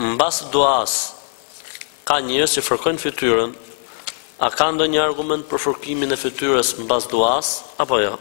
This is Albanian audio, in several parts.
Mbas duas, ka njerëz që fërkojnë fytyrën, a ka ndonjë argument për fërkimin e fytyrës mbas duas apo jo?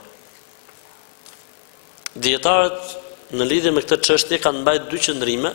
Dijetarët në lidhje me këtë çështje kanë mbajt dy qëndrime.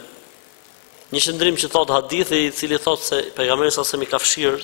Një qëndrim që thotë hadithi i cili thotë se pejgamberi sasem i ka fshirë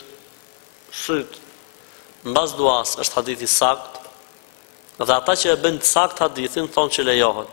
sytë mbas duas është hadith i sakt dhe ata që e bëjnë të sakt hadithin thonë që lejohet.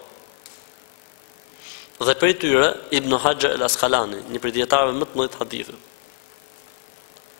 Dhe prej tyre Ibn Haxher el Askalani, një prej dijetarëve më të mëdhenj të hadithit.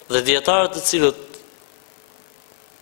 Dhe dijetarët të cilët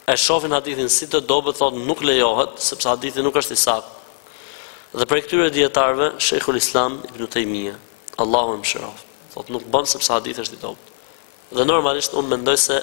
e shofin hadithin si të dobët thotë nuk lejohet sepse hadithi nuk është i saktë dhe prej këtyre dijetarëve shejhul islam ibn tejmije allahu e mëshiroftë thotë nuk bën sepse hadithi është i dobët dhe normalisht unë mendoj se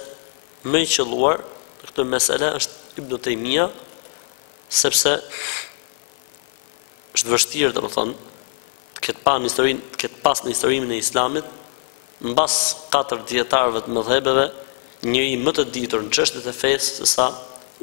më i qëlluar në këtë mesele është ibn tejmija sepse është vështirë domethënë Të ketë pas në histori, të ketë pas në historimin e Islamit, mbas katër dijetarëve të medhhebeve, njeri më të ditur në çështjet e fesë se sa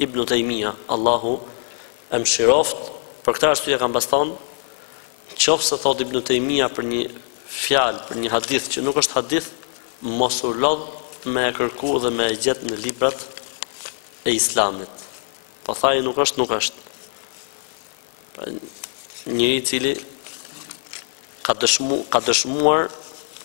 Ibn Tejmija, Allahu e mëshiroftë, për këtë arsye kan pas thonë, qoftë se thotë Ibn Tejmija për një fjalë, për një hadith që nuk është hadith, mos u lodh me e kërku dhe me e gjet në librat e Islamit. Po tha ai nuk është, nuk është. Njeri i cili ka dëshmu ka dëshmuar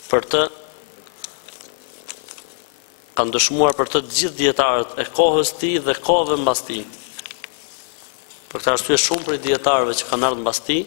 për të kan dëshmuar për të gjithë dijetarët e kohës tij dhe kohëve mbas tij. Për këtë arsye shumë prej dijetarëve që kanë ardh mbas tij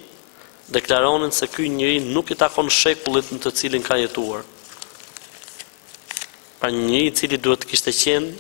deklaronin se ky njeri nuk i takon shekullit në të cilin ka jetuar. Pra një njeri i cili duhet të kishte qenë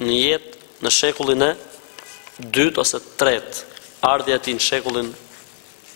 në jetë në shekullin e dytë ose të tretë, ardhja e tij në shekullin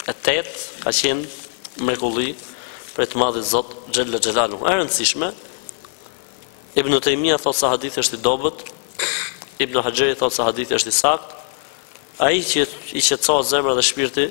e tetë ka qenë mrekulli prej të madhit Zot Xhella Xhelaluhu. E rëndësishme Ibn Tejmija thotë se hadithi është i dobët, Ibn Haxheri thotë se hadithi është i saktë. Ai që i qetësohet zemra dhe shpirti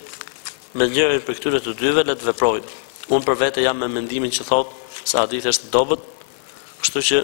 me njërin prej këtyre të dyve le të veprojë. Unë për vete jam me mendimin që thotë se hadithi është i dobët, kështu që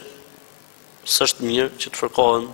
S'është mirë që të fërkohen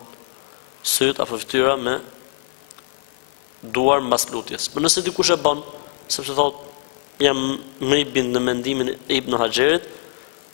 sytë apo fytyra me duar mbas lutjes. Por nëse dikush e bën, sepse thotë jam më i bind në mendimin e Ibn Haxherit,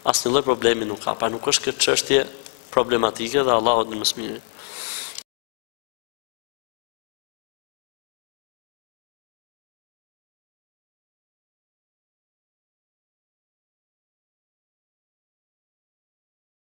asnjë lloj problemi nuk ka. Pra nuk është kjo çështje problematike dhe Allahu di më së miri.